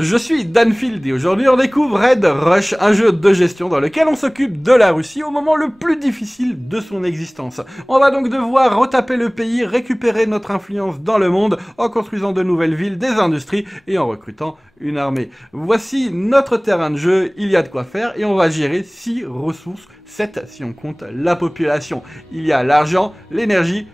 je suis Danfield et aujourd'hui on découvre Red Rush, un jeu de gestion dans lequel on s'occupe de la Russie au moment le plus difficile de son existence. On va donc devoir retaper le pays, récupérer notre influence dans le monde en construisant de nouvelles villes, des industries et en recrutant une armée. Voici notre terrain de jeu, il y a de quoi faire et on va gérer 6 ressources, 7 si on compte la population. Il y a l'argent, l'énergie,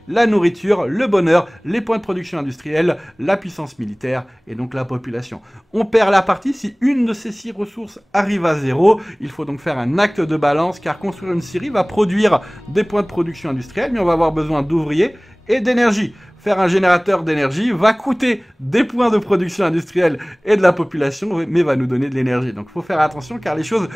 la nourriture, le bonheur, les points de production industrielle, la puissance militaire et donc la population. On perd la partie si une de ces 6 ressources arrive à zéro. Il faut donc faire un acte de balance car construire une série va produire des points de production industrielle mais on va avoir besoin d'ouvriers et d'énergie faire un générateur d'énergie va coûter des points de production industrielle et de la population, mais va nous donner de l'énergie. Donc il faut faire attention car les choses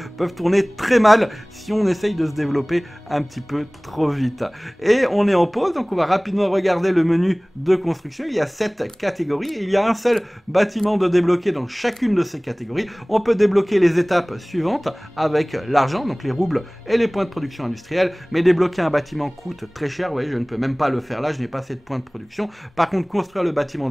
peuvent tourner très mal si on essaye de se développer un petit peu trop vite. Et on est en pause, donc on va rapidement regarder le menu de construction. Il y a sept catégories et il y a un seul bâtiment de débloquer dans chacune de ces catégories. On peut débloquer les étapes suivantes avec l'argent, donc les roubles et les points de production industrielle, mais débloquer un bâtiment coûte très cher. Voyez, je ne peux même pas le faire là, je n'ai pas assez de points de production par contre, construire le bâtiment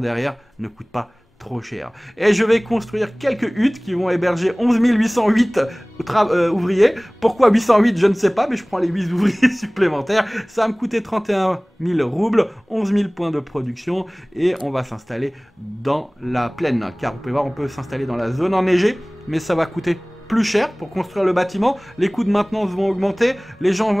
derrière ne coûte pas trop cher. Et je vais construire quelques huttes qui vont héberger 11 808 euh, ouvriers. Pourquoi 808 Je ne sais pas, mais je prends les 8 ouvriers supplémentaires. Ça va me coûter 31 000 roubles, 11 000 points de production, et on va s'installer dans la plaine. Car vous pouvez voir, on peut s'installer dans la zone enneigée, mais ça va coûter plus cher pour construire le bâtiment, les coûts de maintenance vont augmenter, les gens vont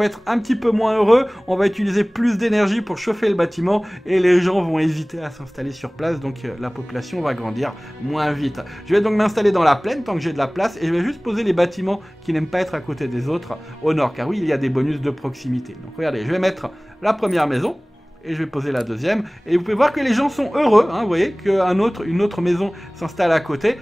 être un petit peu moins heureux, on va utiliser plus d'énergie pour chauffer le bâtiment et les gens vont hésiter à s'installer sur place, donc euh, la population va grandir moins vite. Je vais donc m'installer dans la plaine tant que j'ai de la place et je vais juste poser les bâtiments qui n'aiment pas être à côté des autres au nord, car oui, il y a des bonus de proximité. Donc regardez, je vais mettre la première maison, et je vais poser la deuxième. Et vous pouvez voir que les gens sont heureux, hein, vous voyez, qu'une autre, autre maison s'installe à côté.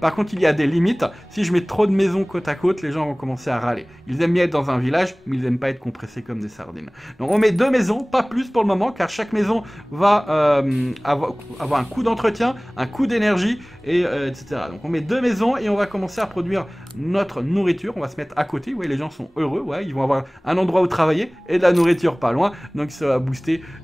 Par contre, il y a des limites. Si je mets trop de maisons côte à côte, les gens vont commencer à râler. Ils aiment bien être dans un village, mais ils n'aiment pas être compressés comme des sardines. Donc on met deux maisons, pas plus pour le moment, car chaque maison va euh, avoir, un coût d'entretien, un coût d'énergie, et euh, etc. Donc on met deux maisons et on va commencer à produire notre nourriture. On va se mettre à côté, voyez, les gens sont heureux, ouais, ils vont avoir un endroit où travailler et de la nourriture pas loin. Donc ça va booster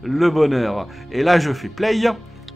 le bonheur. Et là, je fais play,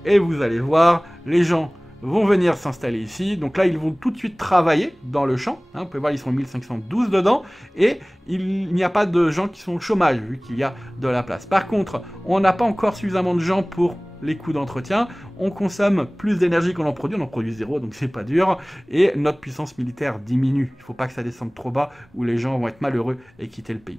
et vous allez voir, les gens vont venir s'installer ici. Donc là, ils vont tout de suite travailler dans le champ. Hein. vous pouvez voir, ils sont 1512 dedans. Et il n'y a pas de gens qui sont au chômage, vu qu'il y a de la place. Par contre, on n'a pas encore suffisamment de gens pour les coûts d'entretien, on consomme plus d'énergie qu'on en produit, on en produit zéro, donc c'est pas dur, et notre puissance militaire diminue. Il faut pas que ça descende trop bas, où les gens vont être malheureux et quitter le pays.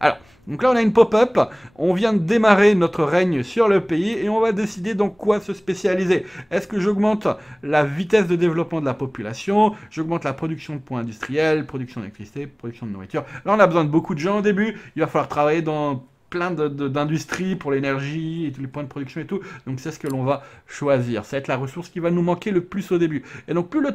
Alors, donc là on a une pop-up, on vient de démarrer notre règne sur le pays, et on va décider donc quoi se spécialiser. Est-ce que j'augmente la vitesse de développement de la population, j'augmente la production de points industriels, production d'électricité, production de nourriture? Là on a besoin de beaucoup de gens au début, il va falloir travailler dans plein d'industries pour l'énergie et tous les points de production et tout. Donc c'est ce que l'on va choisir. Ça va être la ressource qui va nous manquer le plus au début. Et donc plus le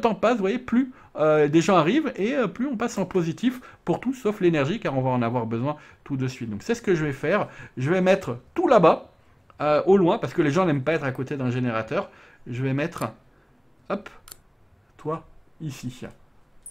temps passe, vous voyez, plus euh, des gens arrivent et euh, plus on passe en positif pour tout sauf l'énergie car on va en avoir besoin tout de suite. Donc c'est ce que je vais faire. Je vais mettre tout là-bas, euh, au loin, parce que les gens n'aiment pas être à côté d'un générateur. Je vais mettre, hop, toi ici.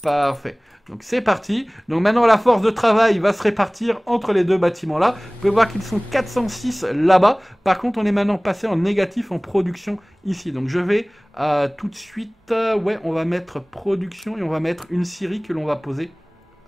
Parfait. Donc c'est parti. Donc maintenant la force de travail va se répartir entre les deux bâtiments là. Vous pouvez voir qu'ils sont 406 là-bas. Par contre on est maintenant passé en négatif en production ici. Donc je vais euh, tout de suite... Euh, ouais on va mettre production et on va mettre une série que l'on va poser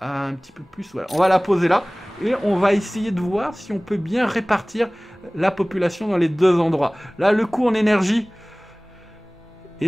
un petit peu plus. Voilà. On va la poser là. Et on va essayer de voir si on peut bien répartir la population dans les deux endroits. Là le coût en énergie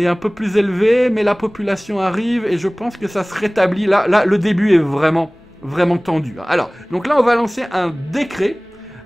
est un peu plus élevé, mais la population arrive et je pense que ça se rétablit. Là, le début est vraiment, vraiment tendu. Hein. Alors, donc là, on va lancer un décret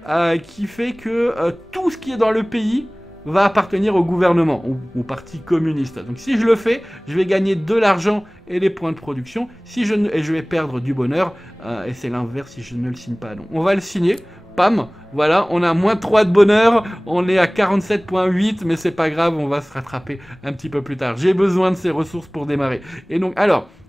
euh, qui fait que euh, tout ce qui est dans le pays va appartenir au gouvernement, au, parti communiste. Donc si je le fais, je vais gagner de l'argent et des points de production, si je et je vais perdre du bonheur, euh, et c'est l'inverse si je ne le signe pas. Donc on va le signer, pam, voilà, on a moins 3 de bonheur, on est à 47.8, mais c'est pas grave, on va se rattraper un petit peu plus tard. J'ai besoin de ces ressources pour démarrer. Et donc, alors,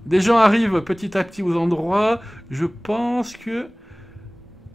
des gens arrivent petit à petit aux endroits, je pense que...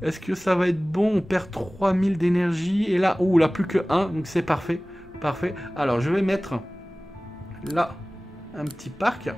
Est-ce que ça va être bon? On perd 3000 d'énergie, et là, oh, là, plus que 1, donc c'est parfait, parfait. Alors, je vais mettre là un petit parc,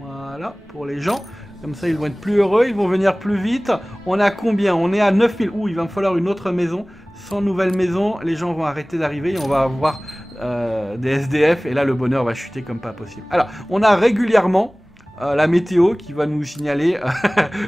voilà, pour les gens. Comme ça, ils vont être plus heureux, ils vont venir plus vite. On a combien? On est à 9000. Ouh, il va me falloir une autre maison. Sans nouvelle maison, les gens vont arrêter d'arriver et on va avoir euh, des SDF, et là le bonheur va chuter comme pas possible. Alors, on a régulièrement euh, la météo qui va nous signaler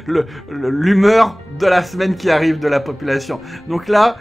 l'humeur de la semaine qui arrive de la population. Donc là,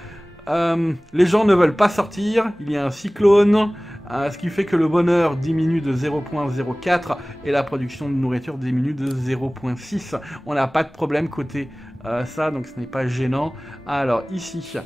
les gens ne veulent pas sortir, il y a un cyclone, ce qui fait que le bonheur diminue de 0.04 et la production de nourriture diminue de 0.6. On n'a pas de problème côté ça, donc ce n'est pas gênant. Alors ici,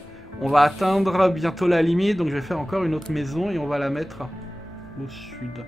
on va atteindre bientôt la limite, donc je vais faire encore une autre maison et on va la mettre au sud.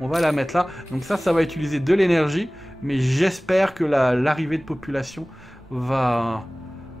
On va la mettre là. Donc ça, ça va utiliser de l'énergie, mais j'espère que l'arrivée de population va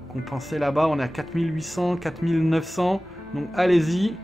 compenser là-bas. On est à 4800, 4900, donc allez-y.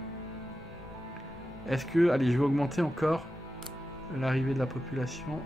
Est-ce que... Allez, je vais augmenter encore l'arrivée de la population.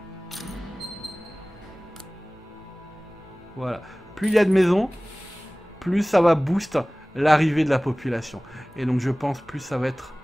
Voilà. Plus il y a de maisons, plus ça va boost l'arrivée de la population. Et donc je pense plus ça va être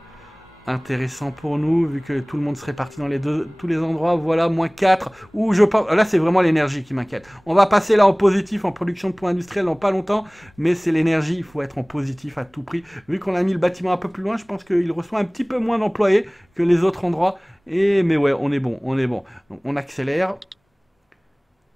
intéressant pour nous, vu que tout le monde serait parti dans les deux, tous les endroits. Voilà, moins 4, où je pense... Là, c'est vraiment l'énergie qui m'inquiète. On va passer là en positif, en production de points industriels dans pas longtemps, mais c'est l'énergie, il faut être en positif à tout prix. Vu qu'on a mis le bâtiment un peu plus loin, je pense qu'il reçoit un petit peu moins d'employés que les autres endroits. Et, mais ouais, on est bon, on est bon. On accélère.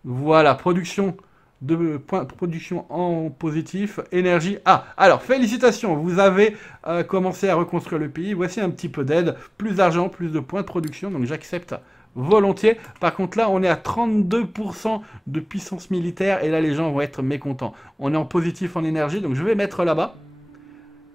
Voilà, production de points de production en positif, énergie Ah, alors félicitations, vous avez euh, commencé à reconstruire le pays, voici un petit peu d'aide, plus d'argent, plus de points de production, donc j'accepte volontiers. Par contre là, on est à 32% de puissance militaire, et là les gens vont être mécontents. On est en positif en énergie, donc je vais mettre là-bas.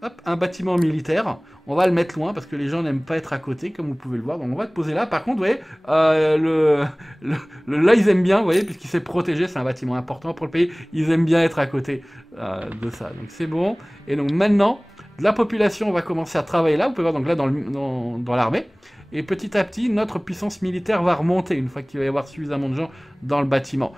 Hop, un bâtiment militaire. On va le mettre loin parce que les gens n'aiment pas être à côté, comme vous pouvez le voir. Donc on va le poser là. Par contre, vous voyez, euh, là, ils aiment bien, vous voyez, puisqu'il s'est protégé. C'est un bâtiment important pour le pays. Ils aiment bien être à côté euh, de ça. Donc c'est bon. Et donc maintenant, la population va commencer à travailler là. Vous pouvez voir donc là dans, dans l'armée. Et petit à petit, notre puissance militaire va remonter une fois qu'il va y avoir suffisamment de gens dans le bâtiment.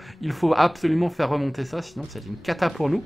Il faut absolument faire remonter ça, sinon c'est une cata pour nous.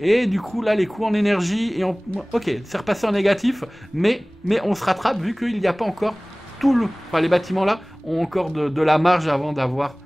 Et du coup, là, les coûts en énergie, et en... ok, c'est repassé en négatif, mais, mais on se rattrape vu qu'il n'y a pas encore tout le... Enfin, les bâtiments là ont encore de, la marge avant d'avoir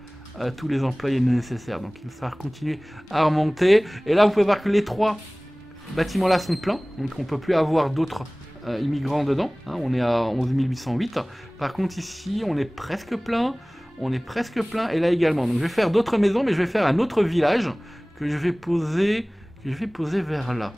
euh, tous les employés nécessaires. Donc il va continuer à remonter. Et là, vous pouvez voir que les trois bâtiments là sont pleins, donc on ne peut plus avoir d'autres euh, immigrants dedans. Hein. on est à 11 808. Par contre, ici, on est presque plein. On est presque plein, et là également. Donc je vais faire d'autres maisons, mais je vais faire un autre village que je vais poser je vais poser vers là.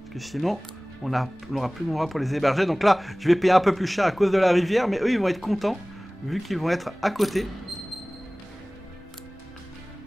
Parce que sinon, on n'aura plus d'endroit pour les héberger. Donc là, je vais payer un peu plus cher à cause de la rivière, mais eux, ils vont être contents, vu qu'ils vont être à côté.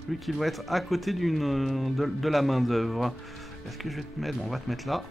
Vu qu'ils vont être à côté d'une de, la main d'œuvre. Est-ce que je vais te mettre? Bon, on va te mettre là.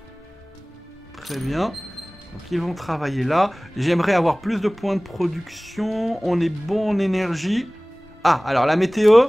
Très bien. Donc ils vont travailler là. J'aimerais avoir plus de points de production. On est bon en énergie. Ah, alors la météo,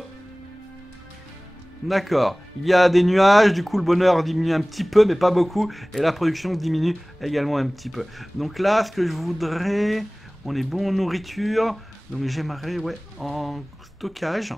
D'accord. Il y a des nuages, du coup le bonheur diminue un petit peu, mais pas beaucoup. Et la production diminue également un petit peu. Donc là, ce que je voudrais... On est bon en nourriture. Donc j'aimerais, ouais, en stockage.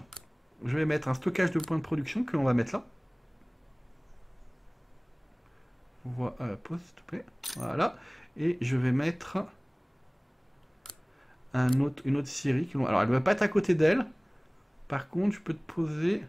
Je vais mettre un stockage de points de production que l'on va mettre là. Voilà, pause s'il te plaît. Voilà. Et je vais mettre une autre série. Alors elle ne va pas être à côté d'elle. Par contre, je peux te poser...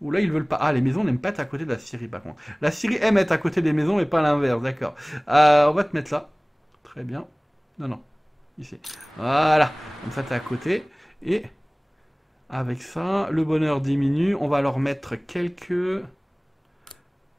Ou là, ils veulent pas. Ah, les maisons n'aiment pas être à côté de la Syrie, par contre. La Syrie aime être à côté des maisons, mais pas l'inverse, d'accord. Euh, on va te mettre là. Très bien. Non, non. Ici. Voilà. Comme ça, t'es à côté. Et avec ça, le bonheur diminue. On va leur mettre quelques...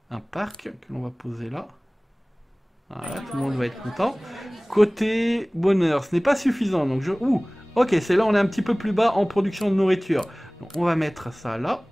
Un parc que l'on va poser là. Voilà, tout le monde va être content. Côté bonheur, ce n'est pas suffisant. Donc je... Ouh, ok, c'est là on est un petit peu plus bas en production de nourriture. On va mettre ça là.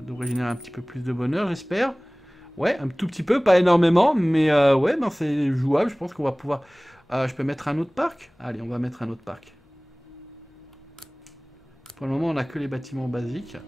Ça devrait générer un petit peu plus de bonheur, j'espère. Ouais, un tout petit peu, pas énormément, mais euh, ouais, ben c'est jouable. Je pense qu'on va pouvoir... Euh, je peux mettre un autre parc Allez, on va mettre un autre parc. Pour le moment, on n'a que les bâtiments basiques.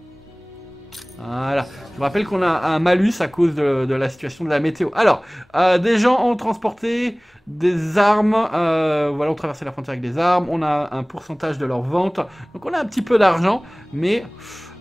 Voilà. Je vous rappelle qu'on a un malus à cause de, la situation de la météo. Alors, euh, des gens ont transporté des armes. voilà, on traversé la frontière avec des armes. On a un pourcentage de leur vente. Donc on a un petit peu d'argent, mais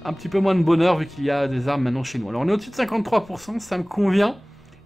un petit peu moins de bonheur vu qu'il y a des armes maintenant chez nous. Alors on est au-dessus de 53%, ça me convient.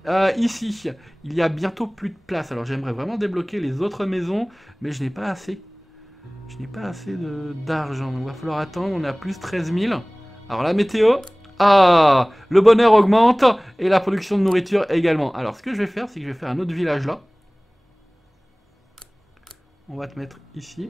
Euh, ici, il y a bientôt plus de place. Alors j'aimerais vraiment débloquer les autres maisons, mais je n'ai pas assez. Je n'ai pas assez d'argent, donc il va falloir attendre. On à plus 13 000. Alors la météo, Ah, le bonheur augmente et la production de nourriture également. Alors, ce que je vais faire, c'est que je vais faire un autre village là. On va te mettre ici.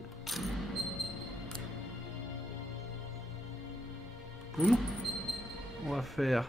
On va faire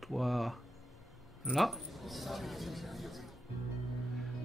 toi là.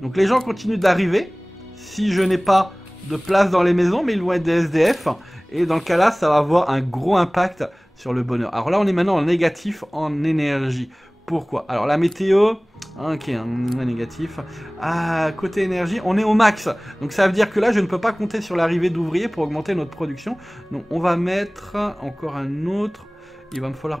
Donc les gens continuent d'arriver. Si je n'ai pas de place dans les maisons, mais ils vont être des SDF. Et dans le cas là, ça va avoir un gros impact sur le bonheur. Alors là, on est maintenant en négatif en énergie. Pourquoi Alors la météo, ok, un négatif. Ah, côté énergie, on est au max. Donc ça veut dire que là, je ne peux pas compter sur l'arrivée d'ouvriers pour augmenter notre production. Donc on va mettre encore un autre. Il va me falloir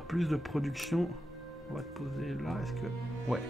plus de production. On va te poser là. Est-ce que... Ouais.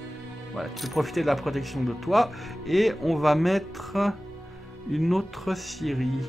Voilà, tu peux profiter de la protection de toi. Et on va mettre une autre scierie.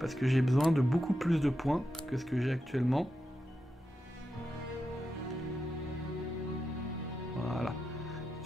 Parce que j'ai besoin de beaucoup plus de points que ce que j'ai actuellement.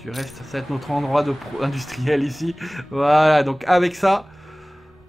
Tu restes, ça va être notre endroit de industriel ici. Voilà, donc avec ça,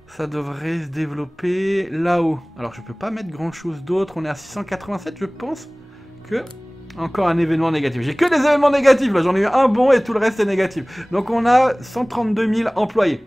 ça devrait se développer là-haut. Alors je peux pas mettre grand chose d'autre, on est à 687 je pense que... Encore un événement négatif. J'ai que des événements négatifs là, j'en ai eu un bon et tout le reste est négatif. Donc on a 132 000 employés.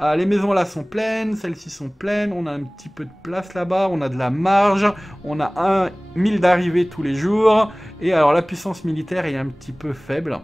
Euh, les maisons là sont pleines, celles-ci sont pleines, on a un petit peu de place là-bas, on a de la marge, on a un 1000 d'arrivées tous les jours, et alors la puissance militaire est un petit peu faible.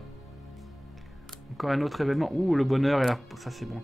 Encore un autre événement, ouh le bonheur est là, ça c'est bon.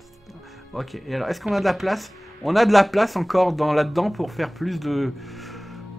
Ok, et alors est-ce qu'on a de la place? On a de la place encore dans là-dedans pour faire plus de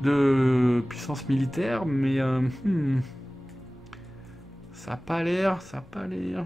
de puissance militaire, mais euh, hmm. ça n'a pas l'air, ça pas l'air.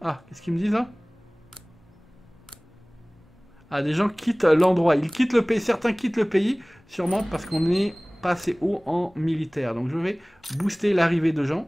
Ah, qu'est-ce qu'ils me disent là? Ah, des gens quittent l'endroit. Ils quittent le pays, certains quittent le pays, sûrement parce qu'on est pas assez haut en militaire. Donc je vais booster l'arrivée de gens.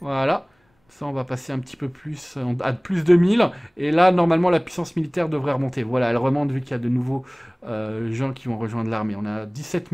Voilà. Ça, on va passer un petit peu plus, à plus de 1000. Et là, normalement, la puissance militaire devrait remonter. Voilà, elle remonte vu qu'il y a de nouveaux euh, gens qui vont rejoindre l'armée. On a 17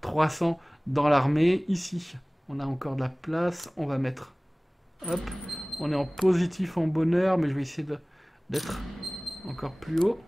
300 dans l'armée. Ici, on a encore de la place. On va mettre... Hop. On est en positif, en bonheur, mais je vais essayer d'être encore plus haut.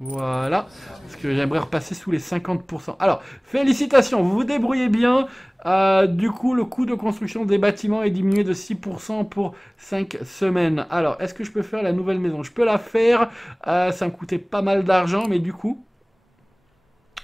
Voilà, parce que j'aimerais repasser sous les 50%. Alors, félicitations, vous vous débrouillez bien. Euh, du coup, le coût de construction des bâtiments est diminué de 6% pour 5 semaines. Alors, est-ce que je peux faire la nouvelle maison? Je peux la faire, euh, ça me coûtait pas mal d'argent, mais du coup...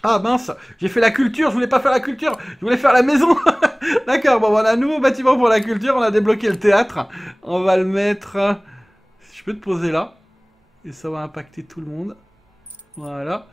Ah mince, j'ai fait la culture, je voulais pas faire la culture, je voulais faire la maison. D'accord, bon, un nouveau bâtiment pour la culture, on a débloqué le théâtre. On va le mettre... Je peux te poser là, et ça va impacter tout le monde. Voilà.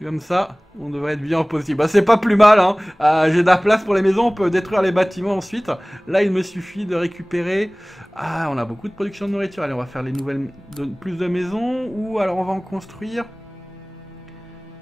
Comme ça, on devrait être bien en positif. Bah, c'est pas plus mal, hein. Euh, j'ai de la place pour les maisons, on peut détruire les bâtiments ensuite. Là, il me suffit de récupérer... Ah, on a beaucoup de production de nourriture. Allez, on va faire les nouvelles... plus de maisons. Ou alors, on va en construire...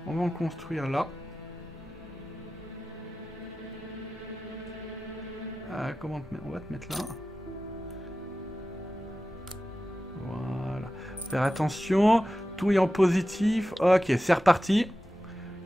On va en construire là. Euh, comment On va te mettre là. Voilà. Faire attention. Tout est en positif. Ok, c'est reparti.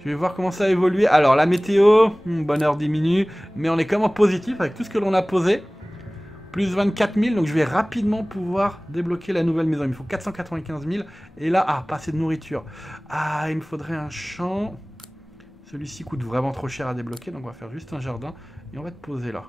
Je vais voir comment ça a évolué. Alors, la météo, hmm, bonheur diminue. Mais on est quand même en positif avec tout ce que l'on a posé. Plus 24 000, donc je vais rapidement pouvoir débloquer la nouvelle maison. Il me faut 495 000. Et là, ah, pas assez de nourriture. Ah, il me faudrait un champ. Celui-ci coûte vraiment trop cher à débloquer, donc on va faire juste un jardin. Et on va te poser là.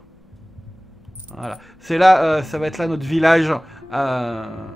Voilà. C'est là, euh, ça va être là notre village. Euh,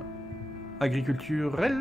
agriculturel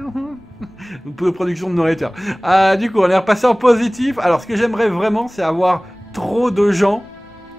de production de nourriture. Euh, du coup, on est repassé en positif. Alors, ce que j'aimerais vraiment, c'est avoir trop de gens,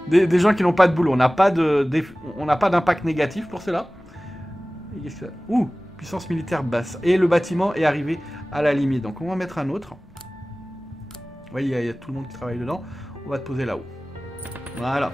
des, gens qui n'ont pas de boulot. On n'a pas d'impact négatif pour cela. Ouh, puissance militaire basse. Et le bâtiment est arrivé à la limite. Donc, on va mettre un autre. Voyez, il y, a tout le monde qui travaille dedans. On va te poser là-haut. Voilà.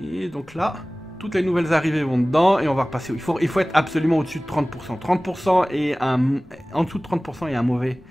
Et donc là, toutes les nouvelles arrivées vont dedans et on va repasser. Il faut, il faut être absolument au-dessus de 30%. 30% et un, en dessous de 30% et un mauvais,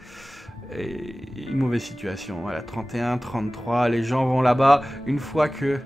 et une mauvaise situation. Voilà, 31, 33, les gens vont là-bas. Une fois que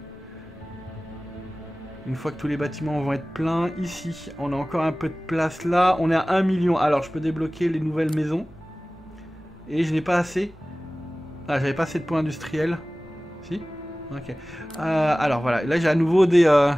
une fois que tous les bâtiments vont être pleins, ici, on a encore un peu de place là. On est à 1 million. Alors, je peux débloquer les nouvelles maisons. Et je n'ai pas assez. Ah, j'avais pas assez de points industriels. Si? Ok. Euh, alors, voilà. Là, j'ai à nouveau des... Euh,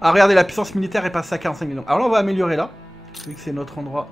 ah, regardez, la puissance militaire est passée à 45 millions. Alors on va améliorer là. vu que c'est notre endroit.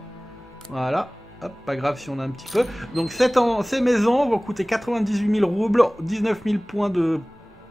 Voilà. Hop, pas grave si on a un petit peu. Donc ces maisons vont coûter 98 000 roubles, 19 000 points de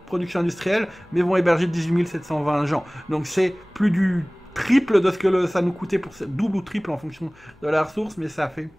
production industrielle, mais vont héberger 18 720 gens. Donc c'est plus du triple de ce que ça nous coûtait pour double ou triple en fonction de la ressource, mais ça fait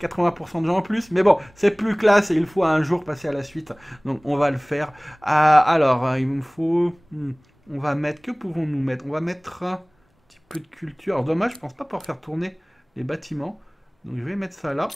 80% de gens en plus. Mais bon, c'est plus classe et il faut un jour passer à la suite. Donc on va le faire. Ah, alors, hein, il me faut... Hmm, on va mettre... Que pouvons-nous mettre? On va mettre un petit peu de culture. Alors dommage, je pense pas pouvoir faire tourner les bâtiments. Donc je vais mettre ça là.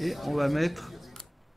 Et on va mettre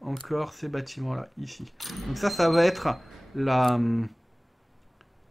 encore ces bâtiments là, ici. Donc ça, ça va être la, hmm,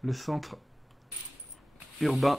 le centre urbain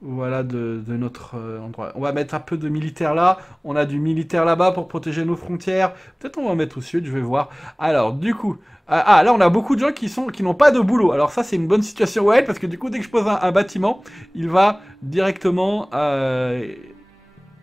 voilà de, notre euh, endroit. On va mettre un peu de militaire là. On a du militaire là-bas pour protéger nos frontières. Peut-être on va en mettre au sud, je vais voir. Alors, du coup... Ah, ah là on a beaucoup de gens qui sont qui n'ont pas de boulot. Alors ça c'est une bonne situation ouais parce que du coup dès que je pose un, bâtiment, il va directement euh,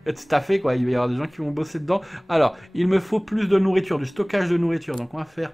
être staffé quoi. Il va y avoir des gens qui vont bosser dedans. Alors, il me faut plus de nourriture, du stockage de nourriture. Donc on va faire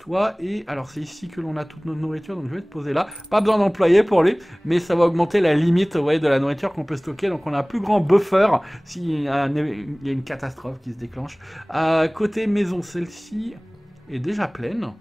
toi et alors c'est ici que l'on a toute notre nourriture donc je vais te poser là. Pas besoin d'employé pour lui mais ça va augmenter la limite ouais, de la nourriture qu'on peut stocker. Donc on a un plus grand buffer. S'il y, a une catastrophe qui se déclenche. Côté maison celle-ci est déjà pleine.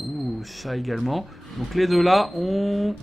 Ouh, ça également. Donc les deux là on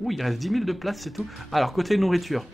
Ouh, il reste 10 000 de place c'est tout. Alors côté nourriture.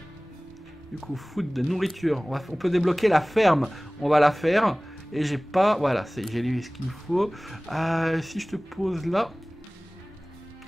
Du coup food de nourriture. On peut débloquer la ferme. On va la faire et j'ai pas... Voilà, j'ai ce qu'il faut. Euh, si je te pose là...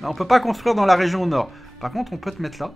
On peut pas construire dans la région nord. Par contre, on peut te mettre là.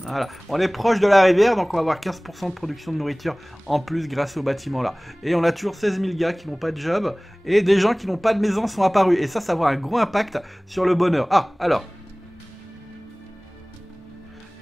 Voilà, on est proche de la rivière, donc on va avoir 15% de production de nourriture en plus grâce au bâtiment là. Et on a toujours 16 000 gars qui n'ont pas de job, et des gens qui n'ont pas de maison sont apparus. Et ça, ça va avoir un gros impact sur le bonheur. Ah, alors.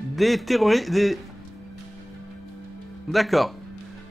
Des terroristes... D'accord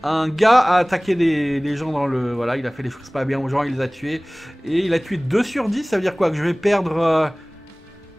un gars a attaqué les, gens dans le... Voilà, il a fait les choses pas bien aux gens, il les a tués. Et il a tué 2 sur 10, ça veut dire quoi? Que je vais perdre euh,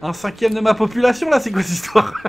un cinquième de ma population, là C'est quoi cette histoire?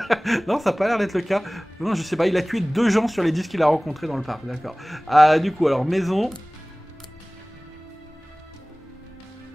Non, ça n'a pas l'air d'être le cas. Non, je sais pas, il a tué 2 gens sur les 10 qu'il a rencontrés dans le parc, d'accord. Ah, du coup, alors, maison...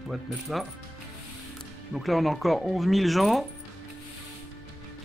On va te mettre là. Donc là, on a encore 11 000 gens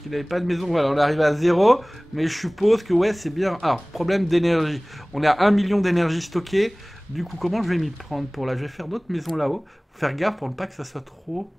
qu'il n'avait pas de maison. Voilà, on est arrivé à zéro. Mais je suppose que ouais, c'est bien. Alors, problème d'énergie. On est à 1 million d'énergie stockée. Du coup, comment je vais m'y prendre pour là? Je vais faire d'autres maisons là-haut. Faire gaffe pour ne pas que ça soit trop...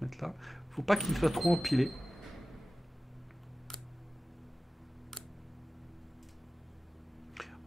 Mettre là. Faut pas qu'il soit trop empilé.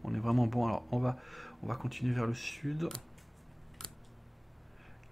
On est vraiment bon. Alors, on va, on va continuer vers le sud.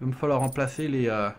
Il va me falloir remplacer les... Euh,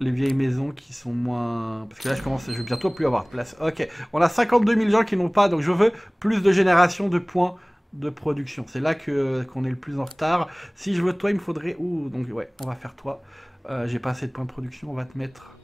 les vieilles maisons qui sont moins... Parce que là, je commence, je vais bientôt plus avoir de place. Ok, on a 52 000 gens qui n'ont pas, donc je veux plus de génération de points de production. C'est là que qu'on est le plus en retard. Si je veux toi, il me faudrait... Ouh, donc ouais, on va faire toi. Euh, j'ai pas assez de points de production, on va te mettre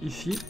ici.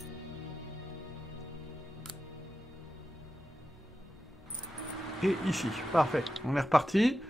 Et ici, parfait. On est reparti.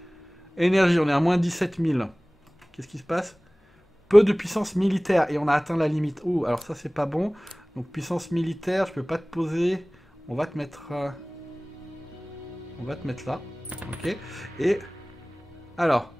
Énergie, on est à moins 17 000. Qu'est-ce qui se passe? Peu de puissance militaire et on a atteint la limite. Oh, alors ça c'est pas bon. Donc puissance militaire, je peux pas te poser. On va te mettre... Euh, on va te mettre là. Ok. Et... Alors.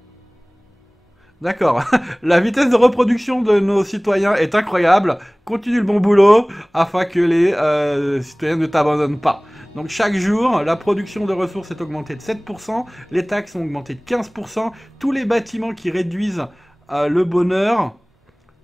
D'accord. la vitesse de reproduction de nos citoyens est incroyable. Continue le bon boulot afin que les euh, citoyens ne t'abandonnent pas. Donc chaque jour, la production de ressources est augmentée de 7%, les taxes ont augmenté de 15%, tous les bâtiments qui réduisent euh, le bonheur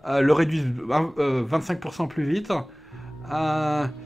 euh, le réduise 25% euh, plus vite.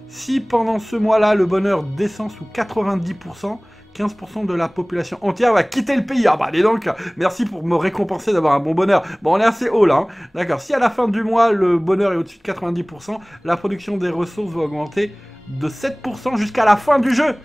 si pendant ce mois-là, le bonheur descend sous 90%, 15% de la population entière va quitter le pays. Ah bah allez donc, merci pour me récompenser d'avoir un bon bonheur. Bon, on est assez haut là. Hein. D'accord, si à la fin du mois, le bonheur est au-dessus de 90%, la production des ressources va augmenter de 7% jusqu'à la fin du jeu.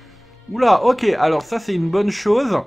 Oula, ok, alors ça c'est une bonne chose.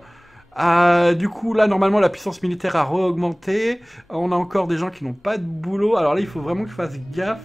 Euh, du coup, là, normalement, la puissance militaire a re-augmenté. On a encore des gens qui n'ont pas de boulot. Alors là, il faut vraiment que je fasse gaffe.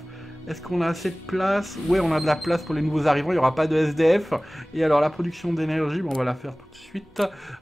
Est-ce qu'on a assez de place? Ouais, on a de la place pour les nouveaux arrivants. Il n'y aura pas de SDF. Et alors, la production d'énergie, bon, on va la faire tout de suite.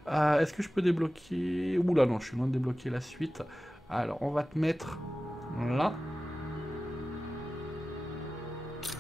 Euh, est-ce que je peux débloquer? Oula, non, je suis loin de débloquer la suite. Alors, on va te mettre là.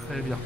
Très bien.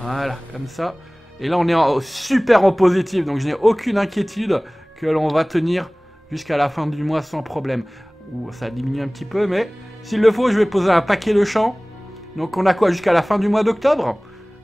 Voilà, comme ça. Et là, on est en, super en positif. Donc, je n'ai aucune inquiétude que l'on va tenir jusqu'à la fin du mois sans problème. Ou ça diminue un petit peu, mais s'il le faut, je vais poser un paquet de champs Donc on a quoi jusqu'à la fin du mois d'octobre?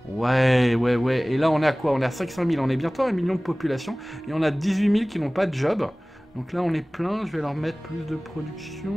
Ouais, ouais, ouais. Et là, on est à quoi? On est à 500 000. On est bientôt à un million de population. Et on a 18 000 qui n'ont pas de job. Donc là, on est plein. Je vais leur mettre plus de production.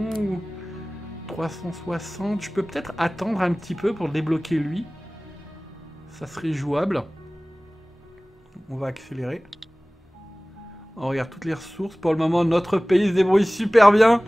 360. Je peux peut-être attendre un petit peu pour débloquer lui. Ça serait jouable. On va accélérer. On regarde toutes les ressources. Pour le moment, notre pays se débrouille super bien.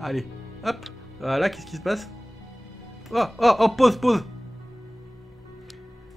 Allez, hop. Voilà, qu'est-ce qui se passe? Oh, oh, oh, pause, pause.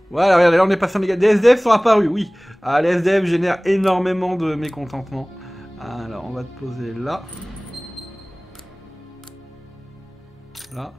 Voilà, regardez, là on est passé en négatif. Des SDF sont apparus, oui. Ah, les SDF génèrent énormément de mécontentement. Alors, on va te poser là. Là.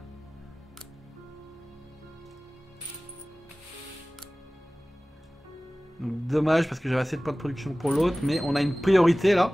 Donc, dommage parce que j'avais assez de points de production pour l'autre, mais on a une priorité là.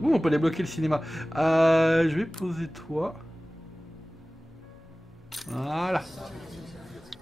Ouh, on peut débloquer le cinéma. Euh, je vais poser toi. Voilà.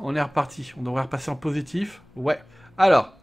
On est reparti. On devrait repasser en positif. Ouais. Alors.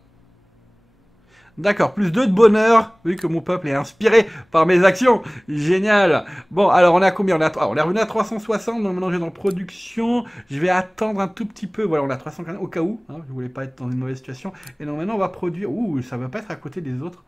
D'accord, plus 2 de bonheur, vu que mon peuple est inspiré par mes actions. Génial. Bon, alors on à combien? On est, on est revenu à 360, donc maintenant je vais dans production. Je vais attendre un tout petit peu. Voilà, on a 340 au cas où. Hein, je voulais pas être dans une mauvaise situation. Et donc maintenant on va produire. Ouh, ça va pas être à côté des autres.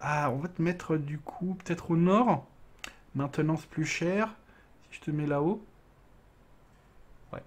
Ah, on va te mettre du coup peut-être au nord. Maintenance plus chère. Si je te mets là-haut. Ouais.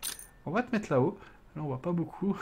On va te mettre là-haut. Là, on voit pas beaucoup.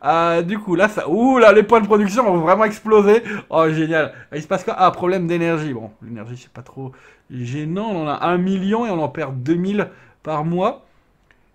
ah, du coup, là, ça... Ouh, là, les points de production ont vraiment explosé. Oh, génial. Il se passe quoi? Ah, problème d'énergie. Bon, l'énergie, c'est pas trop gênant. On en a 1 million et on en perd 2000 par mois.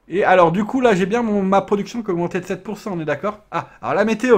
Et alors, du coup, là, j'ai bien ma production qui a augmenté de 7%, on est d'accord? Ah, alors la météo.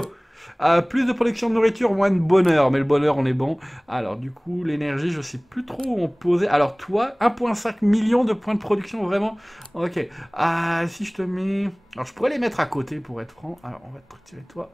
Euh, plus de production de nourriture, moins de bonheur. Mais le bonheur, on est bon. Alors, du coup, l'énergie, je sais plus trop où on posait. Alors, toi, 1,5 million de points de production, vraiment Ok. Ah, si je te mets... Alors, je pourrais les mettre à côté, pour être franc. Alors, on va te retirer toi.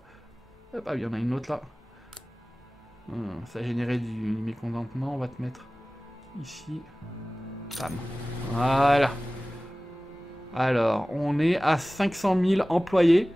Ah, il y en a une autre là. Hum, ça a généré du mécontentement. On va te mettre ici. Bam. Voilà. Alors, on est à 500 000 employés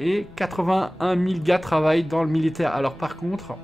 et 81 000 gars travaillent dans le militaire. Alors par contre,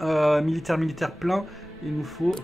euh, militaire, militaire plein, il nous faut...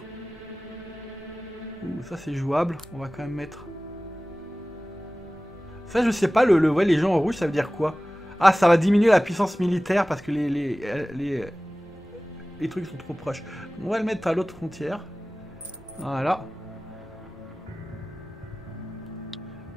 Ouh, ça c'est jouable, on va quand même mettre... Ça je sais pas, le, le les gens en rouge ça veut dire quoi? Ah ça va diminuer la puissance militaire parce que les, les, les, les trucs sont trop proches. On va le mettre à l'autre frontière. Voilà.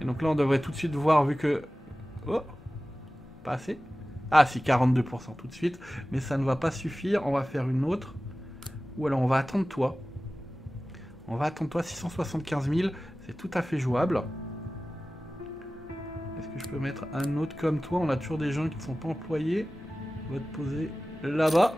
Et donc là on devrait tout de suite voir vu que... Oh pas assez Ah si, 42% tout de suite. Mais ça ne va pas suffire. On va faire une autre. Ou alors on va attendre toi. On va attendre toi 675 000. C'est tout à fait jouable. Est-ce que je peux mettre un autre comme toi? On a toujours des gens qui ne sont pas employés. On va te poser là-bas.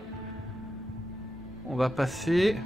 On va passer...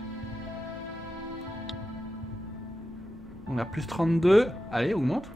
On a plus 32. Allez, augmente.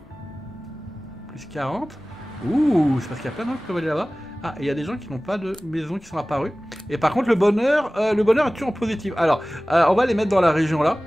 Plus 40. Ouh, c'est parce qu'il y a plein de gens qui peuvent aller là-bas. Ah, il y a des gens qui n'ont pas de maison qui sont apparus. Et par contre, le bonheur, euh, le bonheur est toujours en positif. Alors, euh, on va les mettre dans la région là.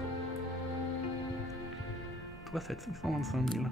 3, 7, 525 000.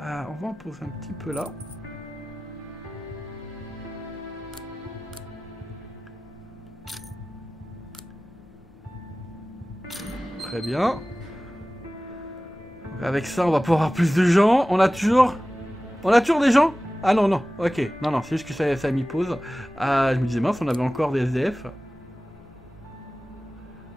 Euh, on va en poser un petit peu là. Très bien. Avec ça, on va pouvoir avoir plus de gens. On a toujours... On a toujours des gens? Ah non, non, ok. Non, non, c'est juste que ça, ça mis pause. Ah, je me disais, mince, on avait encore des SDF.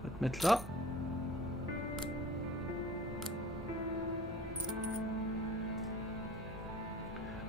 On va te mettre là.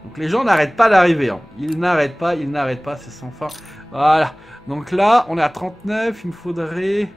Donc les gens n'arrêtent pas d'arriver. Hein. Ils n'arrêtent pas, ils n'arrêtent pas, c'est sans fin. Voilà. Donc là, on est à 39. Il me faudrait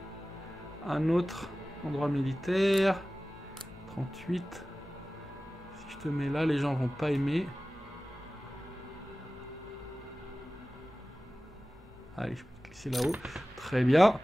un autre endroit militaire. 38. Si je te mets là, les gens vont pas aimer. Allez, je peux glisser là-haut. Très bien.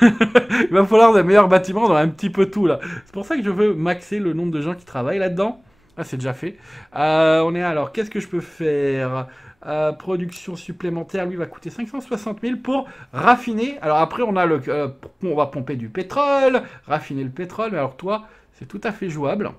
Il va falloir des meilleurs bâtiments dans un petit peu tout là. C'est pour ça que je veux maxer le nombre de gens qui travaillent là-dedans. Ah, c'est déjà fait. Euh, on est alors, qu'est-ce que je peux faire? Euh, Production supplémentaire, lui va coûter 560 000 pour raffiner. Alors après, on a le, euh, on va pomper du pétrole, raffiner le pétrole. Mais alors toi, c'est tout à fait jouable.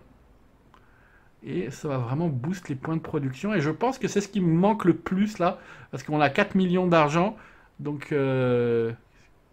Et ça va vraiment booster les points de production. Et je pense que c'est ce qui me manque le plus là. Parce qu'on a 4 millions d'argent. Donc, euh...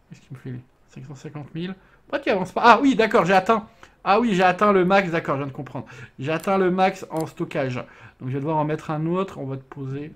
qu'est-ce qui me fait 550 000 Pourquoi tu avances pas? Ah oui, d'accord, j'ai atteint. Ah oui, j'ai atteint le max, d'accord, je viens de comprendre. J'ai atteint le max en stockage. Donc je vais devoir en mettre un autre. On va te poser,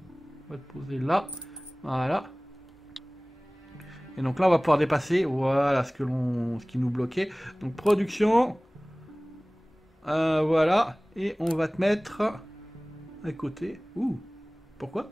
on va te poser là. Voilà. Et donc là, on va pouvoir dépasser. Voilà ce, que l'on, ce qui nous bloquait. Donc production. Euh, voilà. Et on va te mettre à côté. Ouh. Pourquoi?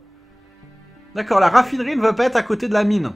D'accord, la raffinerie ne va pas être à côté de la mine.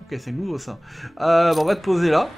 Ok, c'est nouveau ça. Euh, bon, on va te poser là.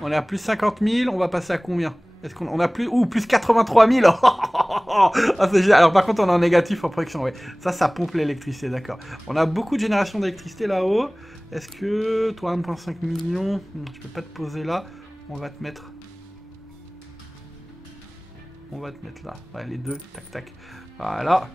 On est à plus 50 000, on va passer à combien? Est-ce qu'on a plus... Ouh, plus 83 000 ah, Alors par contre, on est en négatif en production, oui. Ça, ça pompe l'électricité, d'accord. On a beaucoup de génération d'électricité là-haut. Est-ce que... Toi, 1,5 million, hmm, je peux pas te poser là. On va te mettre... On va te mettre là. Les deux, tac, tac. Voilà.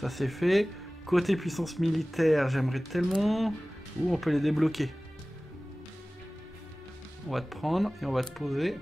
Ça, c'est fait. Côté puissance militaire, j'aimerais tellement... Ouh, on peut les débloquer. On va te prendre et on va te poser.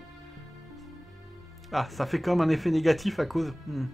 Ah, ça fait comme un effet négatif à cause... Hmm.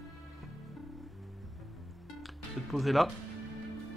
Je vais te poser là.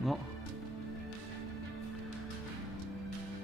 Non.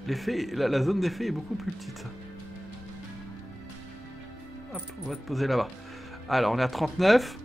L'effet, la, zone d'effet est beaucoup plus petite. Hop, on va te poser là-bas. Alors, on est à 39.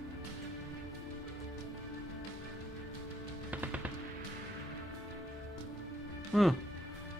Hmm.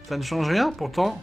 Ça ne change rien, pourtant.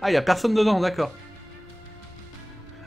Ah, il n'y a personne dedans, d'accord.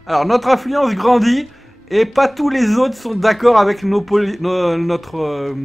Alors, notre influence grandit, et pas tous les autres sont d'accord avec euh, notre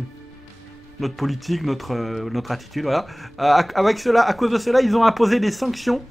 politique, notre, euh, attitude, voilà. Euh, avec cela, à cause de cela, ils ont imposé des sanctions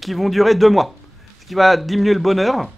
qui vont durer deux mois. Ce qui va diminuer le bonheur,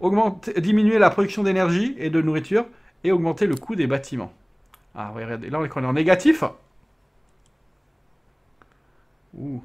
augmenter, diminuer la production d'énergie et de nourriture, et augmenter le coût des bâtiments. Ah, regardez, là on est en négatif? Ouh.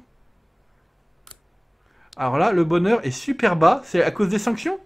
Alors là, le bonheur est super bas. C'est à cause des sanctions?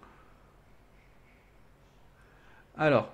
Alors.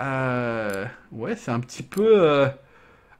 Euh, ouais, c'est un petit peu... Euh,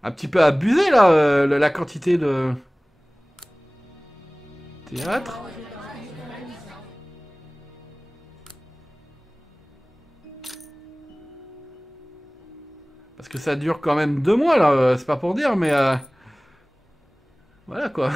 un petit peu abusé, là, euh, la quantité de... Théâtre. Parce que ça dure quand même deux mois, là. C'est pas pour dire, mais... Voilà quoi.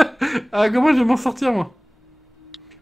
ah, comment je vais m'en sortir moi?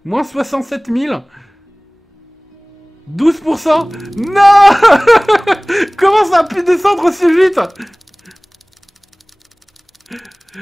Moins 67 000 12% Non Comment ça a pu descendre aussi vite?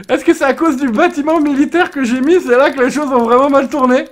Est-ce que c'est à cause du bâtiment militaire que j'ai mis? C'est là que les choses ont vraiment mal tourné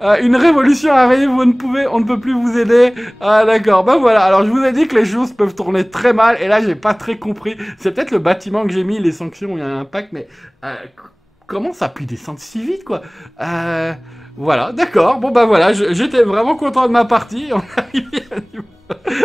euh, une révolution arrive, vous ne pouvez, on ne peut plus vous aider. Ah d'accord, ben voilà. Alors je vous ai dit que les choses peuvent tourner très mal, et là j'ai pas très compris. C'est peut-être le bâtiment que j'ai mis, les sanctions, il y a un impact, mais euh, comment ça a pu descendre si vite, quoi? Voilà, d'accord. Bon bah voilà, j'étais vraiment content de ma partie.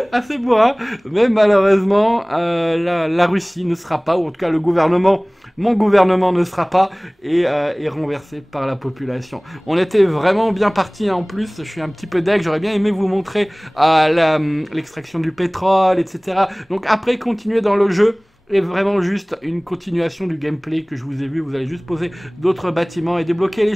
assez bourrin, mais malheureusement, la, la Russie ne sera pas, ou en tout cas le gouvernement mon gouvernement ne sera pas et euh, est renversé par la population. On était vraiment bien parti hein, en plus, je suis un petit peu deck, j'aurais bien aimé vous montrer euh, l'extraction du pétrole, etc. Donc après, continuer dans le jeu est vraiment juste une continuation du gameplay que je vous ai vu. Vous allez juste poser d'autres bâtiments et débloquer les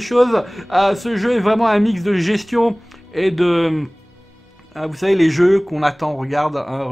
choses. Euh, ce jeu est vraiment un mix de gestion et de ah, vous savez, les jeux qu'on attend, on regarde, hein,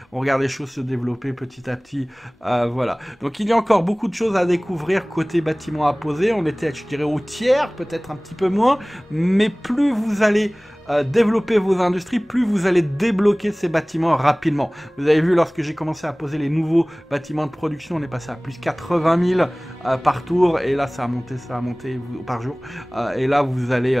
on regarde les choses se développer petit à petit. Euh, voilà. Donc il y a encore beaucoup de choses à découvrir côté bâtiment à poser. On était, je dirais, au tiers, peut-être un petit peu moins. Mais plus vous allez euh, développer vos industries, plus vous allez débloquer ces bâtiments rapidement. Vous avez vu, lorsque j'ai commencé à poser les nouveaux bâtiments de production, on est passé à plus 80 000 euh, par tour, et là, ça a monté, ça a monté par jour. Euh, et là, vous allez,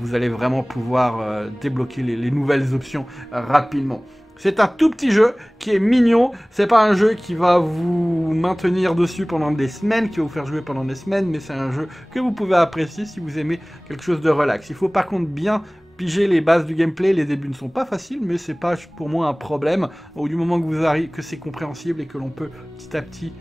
vous allez vraiment pouvoir débloquer les nouvelles options rapidement. C'est un tout petit jeu qui est mignon. C'est pas un jeu qui va vous maintenir dessus pendant des semaines, qui va vous faire jouer pendant des semaines, mais c'est un jeu que vous pouvez apprécier si vous aimez quelque chose de relax. Il faut par contre bien piger les bases du gameplay, les débuts ne sont pas faciles, mais c'est pas pour moi un problème. Au du moment que vous arrivez, que c'est compréhensible et que l'on peut petit à petit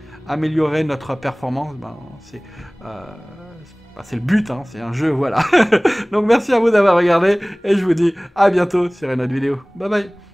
améliorer notre performance, ben, c'est euh, le but, hein, c'est un jeu, voilà. Donc merci à vous d'avoir regardé et je vous dis à bientôt sur une autre vidéo. Bye bye